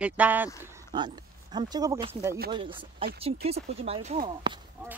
일단 어, 한번 찍어보겠습니다. 이걸 아, 지금 계속 보지 말고 어,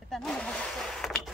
일단 한번 해볼게요.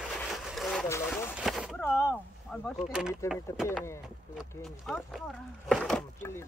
빼달라고? 그럼 아, 그, 멋있게. 그 밑에 밑에 빼네. 그거 괜히 아, 커라. 그러면 찔리지.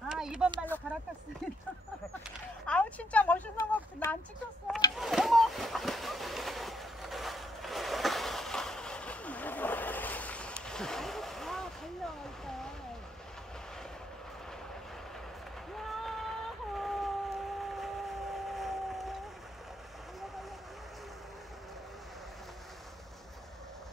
아, 이번 말로 갈아탔습니다. 아우, 진짜 멋있는 거 난 찍혔어.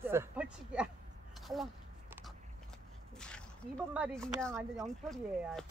됐어. 벌칙이야. 얼른. 2번 말이 그냥 완전 영철이에요. 아주.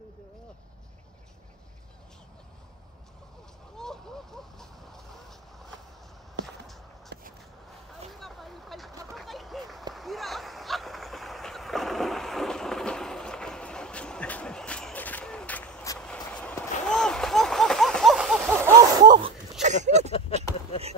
미끄러져.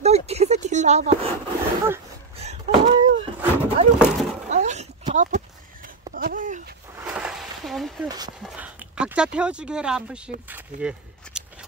너 개새끼 일로 와봐. 아유, 아유, 아유, 다 아파. 아유, 아무튼 각자 태워주게 해라 한 번씩. 이게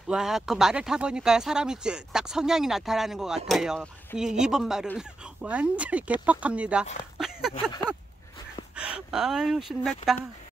와, 그 말을 타보니까 사람이 찌- 딱 성향이 나타나는 것 같아요. 이, 이번 말은 완전히 개팍합니다. 아유, 신났다.